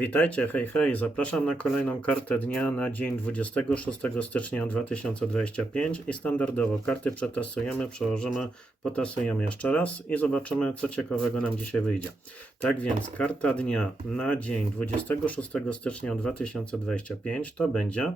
Witajcie, hej, hej. Zapraszam na kolejną kartę dnia na dzień 26 stycznia 2025 i standardowo karty przetestujemy, przełożymy, potasujemy jeszcze raz i zobaczymy, co ciekawego nam dzisiaj wyjdzie. Tak więc karta dnia na dzień 26 stycznia 2025 to będzie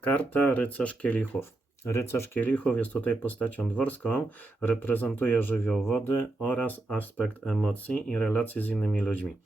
karta Rycerz Kielichów. Rycerz Kielichów jest tutaj postacią dworską, reprezentuje żywioł wody oraz aspekt emocji i relacji z innymi ludźmi.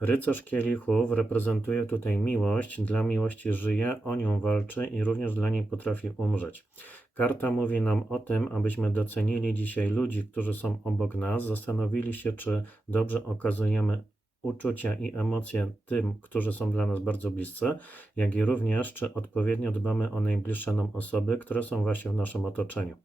Rycerz Kielichów reprezentuje tutaj miłość, dla miłości żyje, o nią walczy i również dla niej potrafi umrzeć. Karta mówi nam o tym, abyśmy docenili dzisiaj ludzi, którzy są obok nas, zastanowili się, czy dobrze okazujemy uczucia i emocje tym, którzy są dla nas bardzo bliscy, jak i również, czy odpowiednio dbamy o najbliższe nam osoby, które są właśnie w naszym otoczeniu.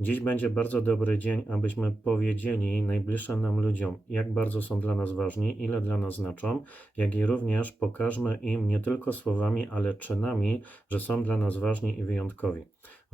Dziś będzie bardzo dobry dzień, abyśmy powiedzieli najbliższym nam ludziom, jak bardzo są dla nas ważni, ile dla nas znaczą, jak i również pokażmy im nie tylko słowami, ale czynami, że są dla nas ważni i wyjątkowi.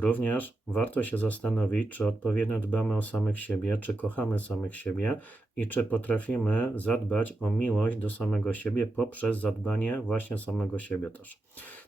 Również warto się zastanowić, czy odpowiednio dbamy o samych siebie, czy kochamy samych siebie i czy potrafimy zadbać o miłość do samego siebie poprzez zadbanie właśnie samego siebie też.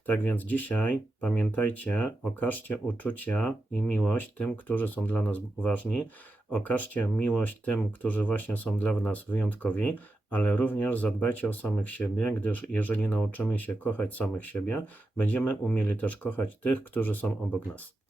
Tak więc dzisiaj pamiętajcie, okażcie uczucia i miłość tym, którzy są dla nas ważni, okażcie miłość tym, którzy właśnie są dla nas wyjątkowi, ale również zadbajcie o samych siebie, gdyż jeżeli nauczymy się kochać samych siebie, będziemy umieli też kochać tych, którzy są obok nas.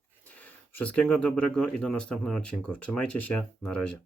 Wszystkiego dobrego i do następnego odcinku. Trzymajcie się, na razie.